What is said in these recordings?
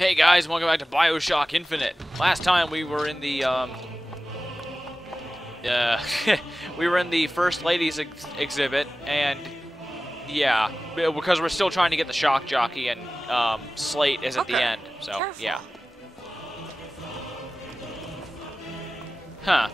Hey guys, welcome back to Bioshock Infinite. Last time we were in the, um, uh, we were in the First Ladies ex exhibit, and yeah, because we're still trying to get the shock jockey, and um, Slate is at Okay. the end, so Careful. yeah. Huh.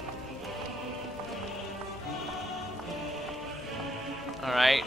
Alright.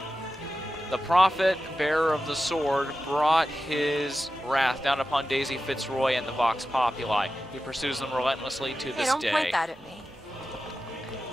The prophet, bearer of the sword, brought his wrath down upon Daisy Fitzroy and the Vox Populi. He pursues them relentlessly to Hey, this don't day. point that at me.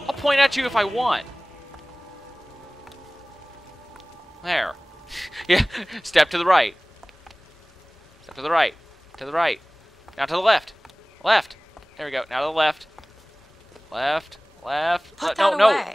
I'll point at you if I want. There. yeah, step to the right. Step to the right. To the right. Now to the left. Left. There we go. Now to the left. Left. Left. Put Le- that no, no.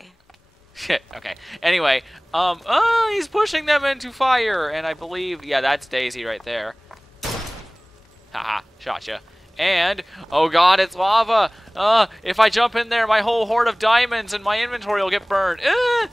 Shit. Okay. Anyway, um, oh, he's pushing them into fire, and I believe, yeah, that's Daisy right there. Haha, shot ya. And, oh god, it's lava. Uh, if I jump in there, my whole hoard of diamonds and my inventory will get burned. Uh!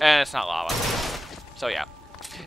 And it's not lava. So yeah.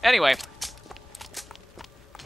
Anyway.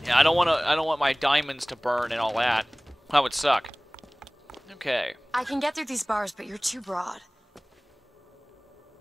Yeah, I don't want to. I don't want my diamonds to burn and all that. That would suck. Okay. I can get through these bars, but you're too broad.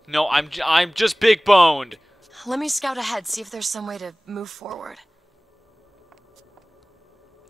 No, I'm j- I'm just big boned. Let me scout ahead, see if there's some way to move forward.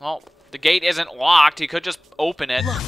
Well, the gate isn't locked. He could just open it. Look,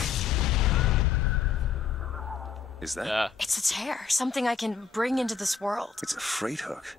Is that? Uh, it's a tear, something I can bring into this world. It's a freight hook.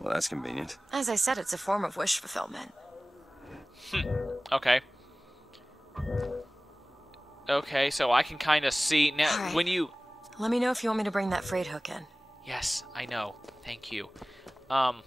Well, that's convenient. As I said, it's a form of wish fulfillment. okay. Okay, so I can kind of see now Alright. when you. Let me know if you want me to bring that freight hook in. Yes, I know. Thank you. Um,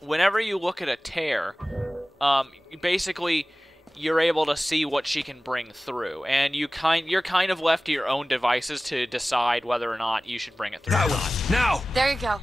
whenever you look at a tear, um, basically you're able to see what she can bring through, and you kind you're kind of left to your own devices to decide whether or not you should bring it through. or not. Now! There you go.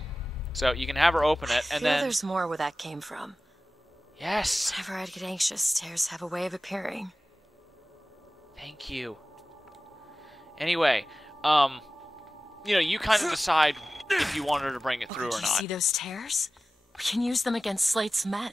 So you can have her open it, and Feel then there's more where that came from. yes, Whenever I'd get anxious, tears have a way of appearing. Thank you. Anyway, um, you know, you kind of decide if you want her to bring it Oh, through do or you not. see those tears? We can use them against Slate's men.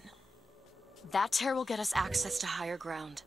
That tear will get us access to higher ground.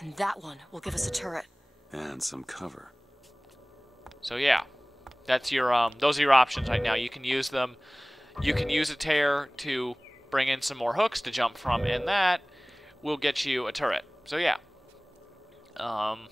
And that one will give us a turret. And some cover. So yeah, that's your um, those are your options right now. You can use them. You can use a tear to bring in some more hooks to jump from, and that will get you a turret. So yeah. Um,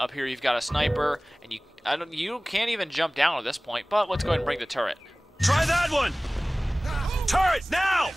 up here you've got a sniper, and you I don't you can't even jump down at this point. But let's go ahead and bring the turret. Try that one! Turret, now!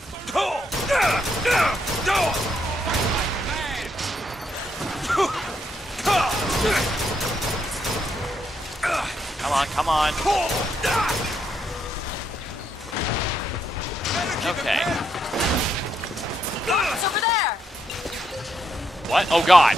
Come on, come on. Okay. It's over there! What? Oh god.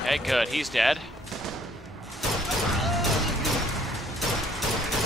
Okay, good. He's dead.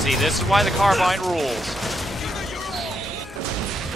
See, this is why the carbine rules.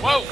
Whoa!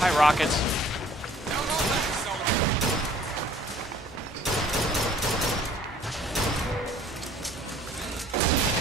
Hi, rockets.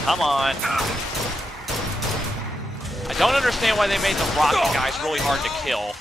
Come on. Don't understand why they made the rocket guys really hard to kill.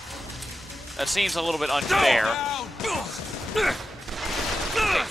That seems a little bit unfair.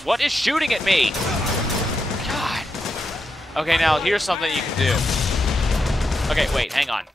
What is shooting at me? God. Okay, now here's something you can do. Okay, wait, hang on.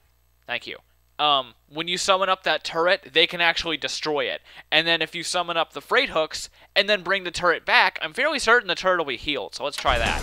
Thank you. Um, when you summon up that turret, they can actually destroy it. And then if you summon up the freight hooks and then bring the turret back, I'm fairly certain the turret will be healed. So let's try that.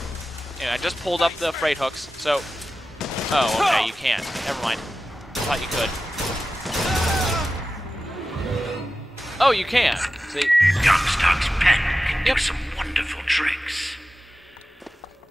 Yeah, I just pulled up the freight hooks, so... Oh, okay, you can't. Never mind. I Thought you could. Oh, you can. See? Comstock's pen can Yep. do some wonderful tricks.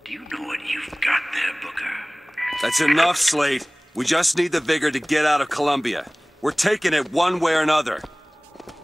Do you know what you've got there, Booker? That's enough, Slate. We just need the vigor to get out of Columbia. We're taking it one way or another.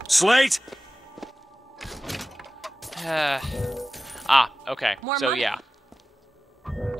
Slate! Uh, ah, okay. More so, money. yeah.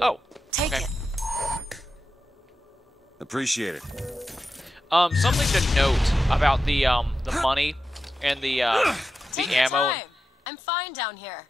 Oh, Take Okay. it. Appreciate it. um, something to note about the, um, the money and the, uh, the Take your ammo. time. I'm fine down here.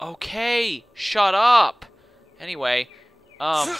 Okay, shut up. Anyway, um,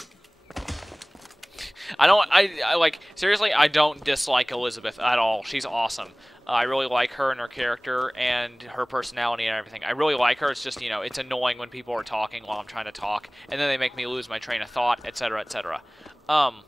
I don't. I, I like seriously. I don't dislike Elizabeth at all. She's awesome. Uh, I really like her and her character and her personality and everything. I really like her. It's just you know it's annoying when people are talking while I'm trying to talk, and then they make me lose my train of thought, etc., etc. Um,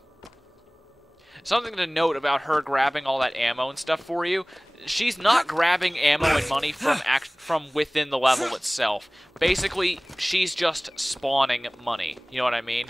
something to note about her grabbing all that ammo and stuff for you. She's not grabbing ammo and money from act from within the level itself. Basically, she's just spawning money. You know what I mean?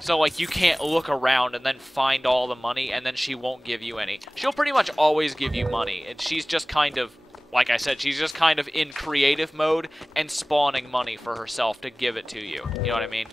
So, like, you can't look around and then find all the money, and then she won't give you any. She'll pretty much always give you money, and she's just kind of, like I said, she's just kind of in creative mode and spawning money for herself to give it to you. You know what I mean?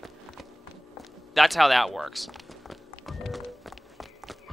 That's how that works.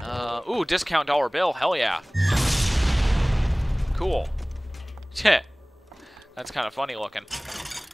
Uh, ooh, discount dollar bill. Hell yeah. Cool. That's kind of funny looking.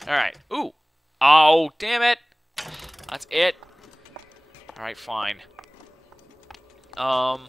Alright. Ooh. Oh, damn it. That's it. Alright, fine. Um,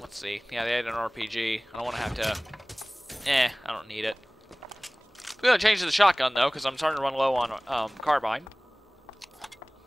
let's see. Yeah, they had an RPG. I don't want to have to... Eh, I don't need it. We're gonna change to the shotgun, though, because I'm starting to run low on um, carbine.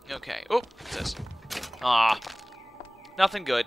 Okay. Oh, what's this? Ah. Nothing good.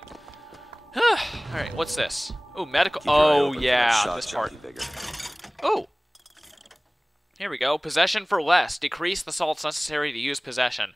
Alright, what's this? Oh, medical. Keep your Oh, open for that yeah, this part. junkie vigor. Oh! Here we go. Possession for less. Decrease the salts necessary to use possession.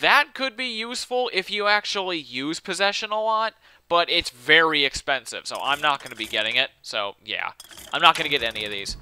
That could be useful if you actually use possession a lot, but it's very expensive, so I'm not going to be getting it. So, yeah. I'm not going to get any of these.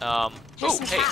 Um, Here's ooh, hey.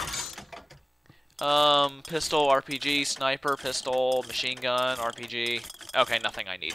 Um, pistol, RPG, sniper, pistol, machine gun, RPG. Okay, nothing I need.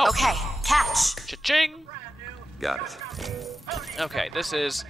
Oh, Okay, catch. cha-ching! Got it. Okay, this is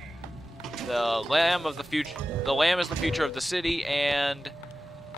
the Lamb of the future. The Lamb is the future of the city, and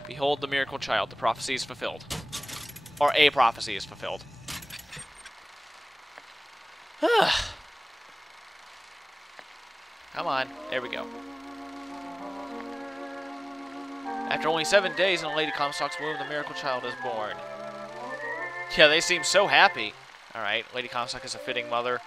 behold the miracle child. The prophecy is fulfilled, or a prophecy is fulfilled. Come on, there we go. After only seven days in a Lady Comstock's womb, the miracle child is born. Yeah, they seem so happy. All right, Lady Comstock is a fitting mother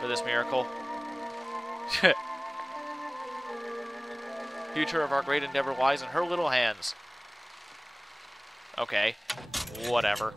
for this miracle. Future of our great endeavor lies in her little hands. Okay, whatever.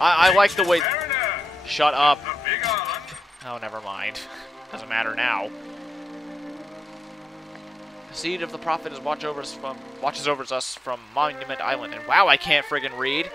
I, I like the way. Shut up. Oh, never mind. Doesn't matter now. Seed of the prophet is watch over us from watches over us from Monument Island, and wow, I can't friggin' read.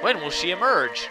When will she emerge?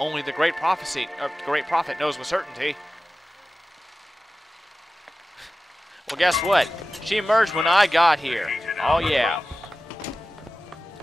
Only the great prophecy, uh, or great prophet knows with certainty. Well, guess what? She emerged when I got here. Oh yeah.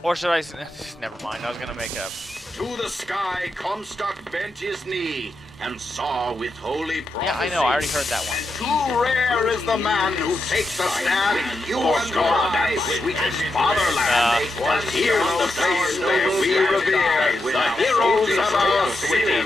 Or should I? Never mind. I was gonna make up. To the sky, Comstock bent his knee and saw with holy prophecy. Yeah, I know. I already heard that one. Too rare is the man who takes a stand in you and I, sweetest fatherland. Uh, Here's the place where we revere the heroes of our city.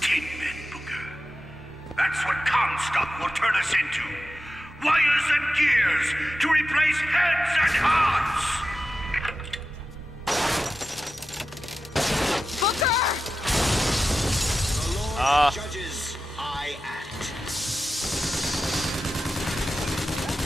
Tin Men, Booker. That's what Comstock will turn us into. Wires and gears to replace heads and hearts. Uh, Judges, I act.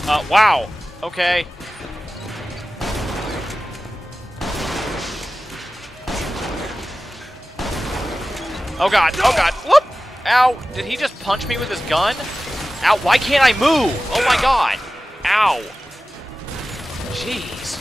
uh, wow. Okay. Oh god, oh god, whoop! Ow, did he just punch me with his gun? Ow, why can't I move? Oh my god. Ow. Jeez.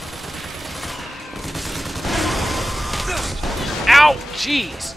Ow, jeez.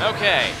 Okay.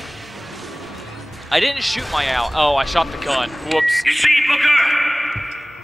I didn't shoot my owl. Oh, I shot the gun. Whoops. You see, Booker?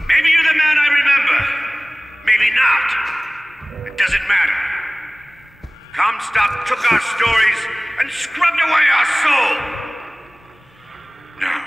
Maybe you're the man I remember. Maybe not. It doesn't matter. Comstock took our stories and scrubbed away our soul. Now,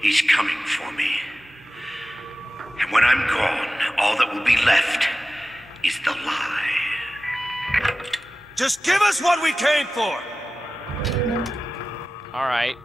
he's coming for me. And when I'm gone, all that will be left is the lie. Just give us what we came for! Alright.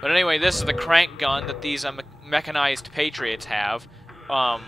But anyway, this is the crank gun that these me- mechanized patriots have. Um,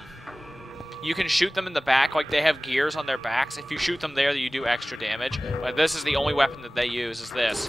you can shoot them in the back, like they have gears on their backs. If you shoot them there, you do extra damage. But this is the only weapon that they use, is this.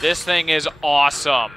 This thing is awesome.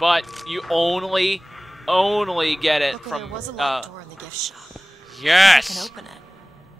But you only, only get it Look, from. there was a uh, door in the gift shop. Yes!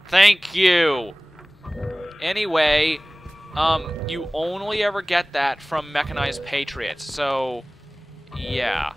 Thank you! Anyway, um, you only ever get that from Mechanized Patriots, so. Yeah.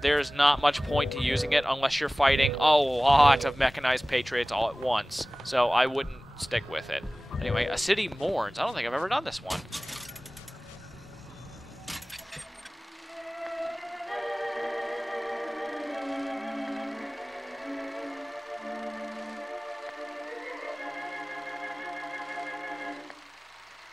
There's not much point to using it unless you're fighting a lot of Mechanized Patriots all at once. So I wouldn't stick with it. Anyway, A City Mourns. I don't think I've ever done this one.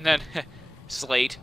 And then, Slate.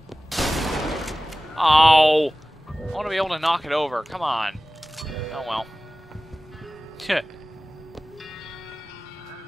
Oh! I want to be able to knock it over. Come on. Oh, well.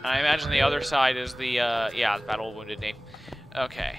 I imagine the other side is the, uh, yeah, the Battle of Wounded Knee. Okay.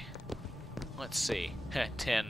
Let's see. Ten.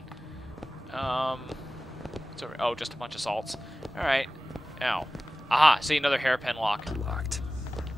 Um, it's over, oh, just a bunch of salts. Alright. Ow. Aha, see, another hairpin lock. Locked.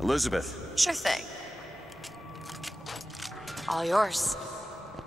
Elizabeth, Sure thing. All yours.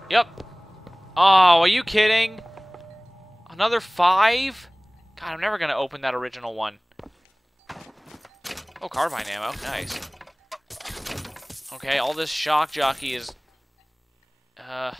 Yep. Oh, are you kidding? Another five? God, I'm never gonna open that original one. Oh, carbine ammo. Nice. Okay, all this shock jockey is... Uh...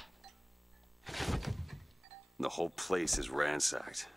the whole place is ransacked.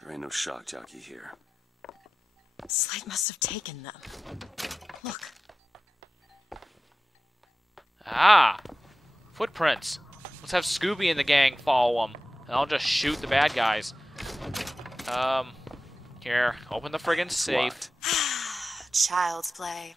There ain't no shock jockey here. Slate must have taken them. Look, Ah! Footprints. Let's have Scooby and the gang follow them. And I'll just shoot the bad guys. Um... Here, open the friggin' safe. Child's play.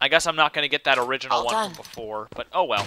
I guess I'm not going to get that original All one done. from before, but oh well.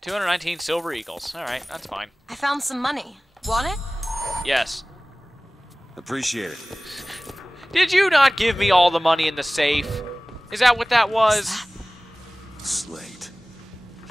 219 Silver Eagles. Alright, that's fine. I found some money. Want it? Yes. Appreciate it. Did you not give me all the money in the safe? Is that what that was? Slate.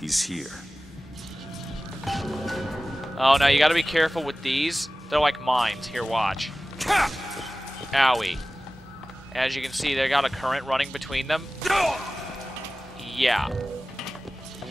He's here. Oh, no, you gotta be careful with these. They're like mines. Here, watch. Owie. As you can see, they got a current running between them. Yeah.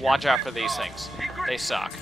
Watch out for these things. They suck.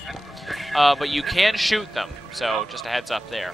Uh, but you can shoot them, so just a heads up there.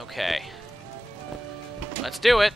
Okay. Let's do it.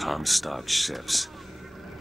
Comstock ships.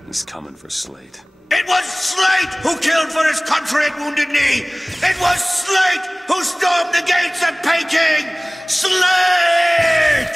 He's coming for Slate. It was Slate who killed for his country at Wounded Knee. It was Slate who stormed the gates at Peking. Slate!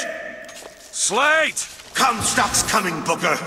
Slate! Comstock's coming, Booker.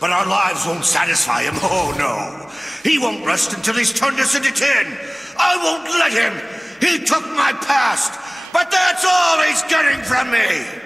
But our lives won't satisfy him. Oh, no. He won't rest until he's turned us into tin. I won't let him. He took my past. But that's all he's getting from me.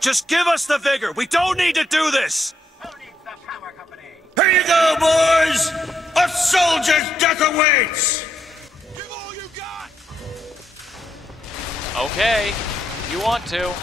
Just give us the vigor. We don't need to do this. Here you go, boys. A soldier's death awaits. Okay. if You want to.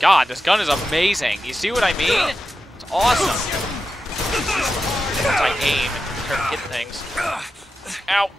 God, this gun is amazing. You see what I mean? It's awesome. Once I aim and start to hit things. Ow.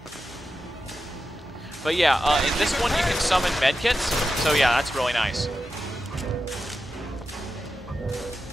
But yeah, uh, in this one you can summon medkits, so yeah, that's really nice.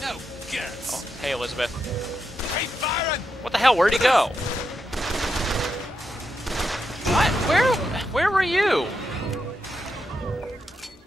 No guts. Oh, hey Elizabeth. Hey, Byron! What the hell? Where'd he go? What? Where? Where were you?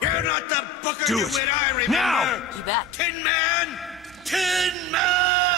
You're not the Booker Do you it. I remember. Now. You bet. Tin Man! Tin Man!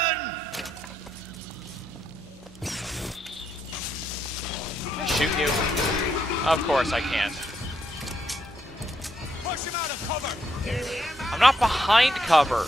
Of course I can. Push him out of cover. I'm not behind cover.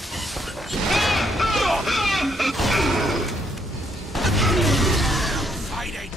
Fighting.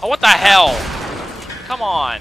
Oh, what the hell? Come on.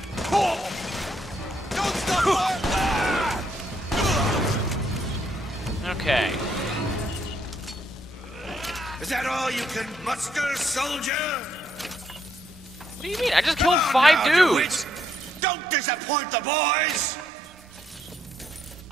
Don't stop. Okay. Is that all you can muster, soldier? What do you mean? I just killed five dudes. Don't disappoint the boys!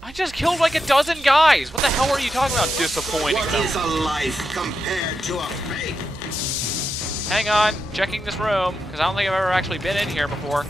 I just killed like a dozen guys. What the hell are you talking about? Disappointing What them. is a life compared to a fate? Hang on, checking this room because I don't think I've ever actually been in here before.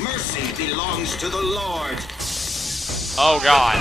Mercy belongs to the Lord. Oh god.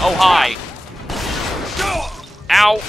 Oh hi. Ow.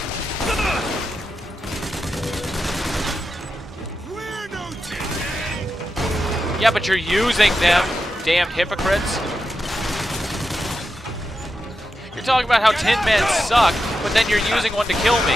Yeah, but you're using them, damned hypocrites. You're talking about how Tin Men suck, but then you're using one to kill me.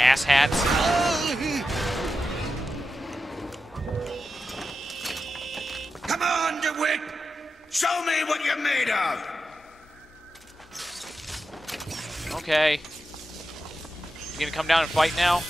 Asshats. Come on, DeWitt! Show me what you're made of! Okay. You gonna come down and fight now?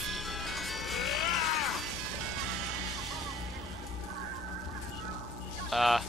Uh.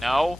No?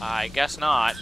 I guess not.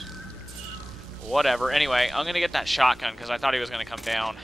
Whatever. Anyway, I'm gonna get that shotgun because I thought he was gonna come down.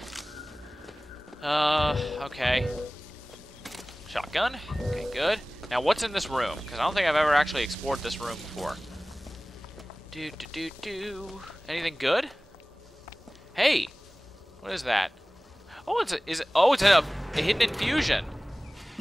Uh, okay. Shotgun. Okay, good. Now, what's in this room? Because I don't think I've ever actually explored this room before. Do do do do. Anything good? Hey, what is that? Oh, it's a is it, oh it's a, a hidden infusion.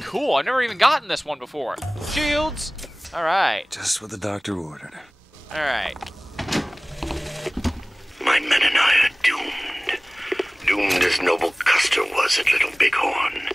Cool. I've never even gotten this one before. Shields. All right. Just what the doctor ordered. All right. My men and I are doomed. Doomed as noble Custer was at Little Bighorn.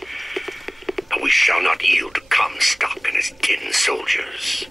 But we shall not yield to Comstock and his tin soldiers.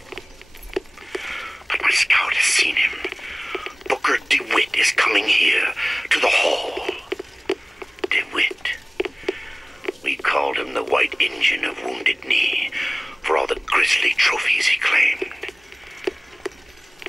But my scout has seen him. Booker DeWitt is coming here to the hall. DeWitt. We called him the White Injun of Wounded Knee for all the grisly trophies he claimed.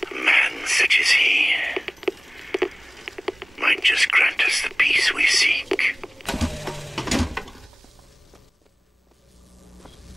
A man such as he might just grant us the peace we seek.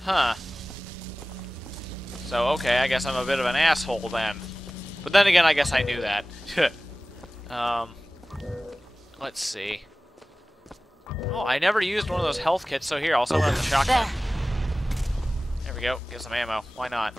Huh. So okay, I guess I'm a bit of an asshole then. But then again, I guess I knew that. um. Let's see. Oh, I never used one of those health kits, so here, I'll summon up the shotgun. There. We go. Get some ammo. Why not?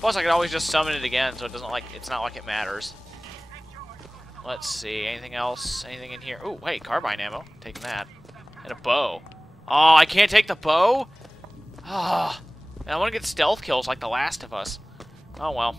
Plus, I can always just summon it again, so it doesn't like it's not like it matters. Let's see. Anything else? Anything in here? Oh, hey, carbine ammo. Taking that. And a bow. Oh, I can't take the bow. Ah, I want to get stealth kills like The Last of Us. Oh well.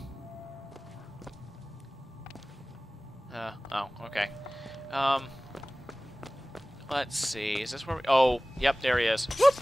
Uh, oh, okay. Um, let's see. Is this where we? Oh, yep, there he is. Whoop.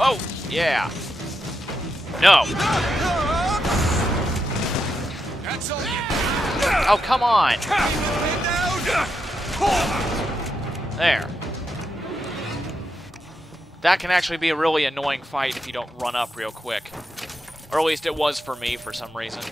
Oh, yeah. No. Oh, come on. There. That can actually be a really annoying fight if you don't run up real quick. Or at least it was for me for some reason.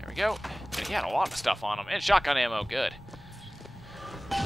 There we go. He had a lot of stuff on him. And shotgun ammo, good.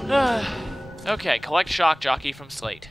okay, collect shock jockey from Slate.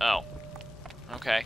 Oh. Okay.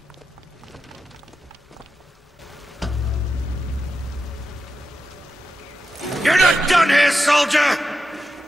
You're not done here, soldier!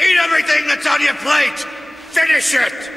Eat everything that's on your plate! Finish it!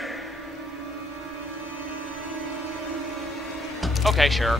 Okay, sure.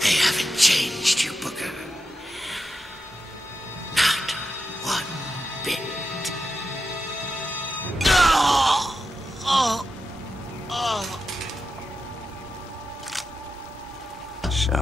They haven't changed you, Booker.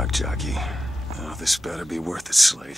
Shock jockey. Oh, this better be worth it, Slate.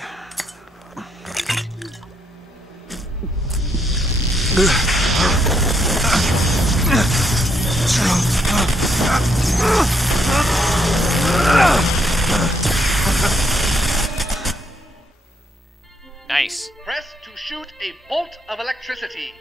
Nice. Press to shoot a bolt of electricity.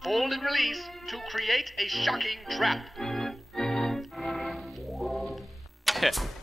Hold and release to create a shocking trap.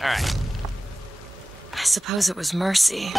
Alright. I suppose it was Mercy.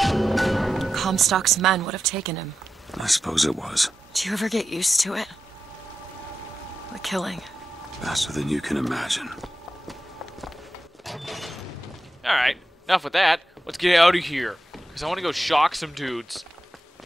Comstock's men would have taken him. I suppose it was. Do you ever get used to it? The killing. Faster than you can imagine. Alright, enough with that. Let's get out of here. Because I want to go shock some dudes.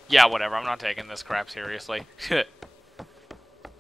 Yeah, whatever. I'm not taking this crap seriously. I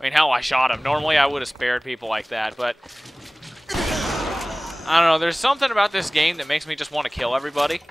mean, hell, I shot him. Normally, I would have spared people like that, but... I don't know. There's something about this game that makes me just want to kill everybody.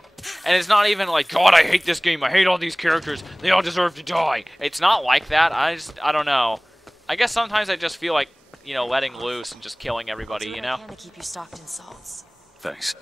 And it's not even like, God, I hate this game. I hate all these characters. They all deserve to die. It's not like that. I just, I don't know. I guess sometimes I just feel like, you know, letting loose and just killing everybody, you know? To keep you stocked in salts. Thanks.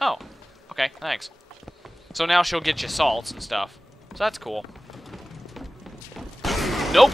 Oh, okay, thanks. So now she'll get you salts and stuff. So that's cool. Nope.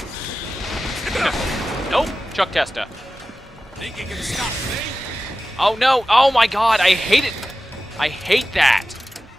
nope. Chuck Testa. Think you can stop me? Oh no! Oh my god, I hate it! I hate that!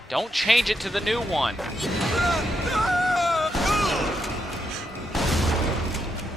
Don't change it to the new one.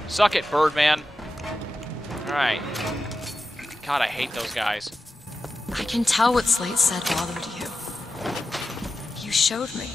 Suck it, Birdman. Alright. God, I hate those guys. I can tell what Slate said bothered you. You showed me.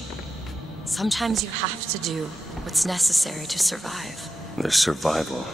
Sometimes you have to do what's necessary to survive. There's survival.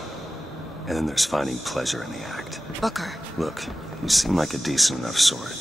And then there's finding pleasure in the act. Booker, Look, you seem like a decent enough sort.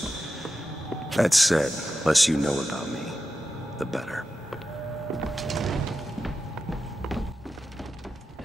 That said, less you know about me, the better.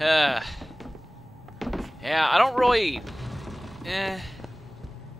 Uh, yeah, I don't really... Eh.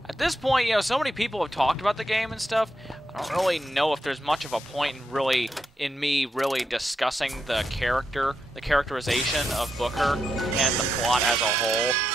At this point, you know, so many people have talked about the game and stuff. I don't really know if there's much of a point in really, in me really discussing the character, the characterization of Booker and the plot as a whole.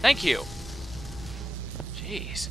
Thank you. Jeez.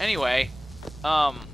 Anyway, um,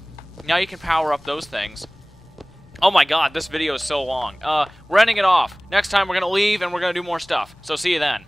now you can power up those things. Oh my god, this video is so long. Uh, we're ending it off. Next time we're gonna leave and we're gonna do more stuff. So see you then.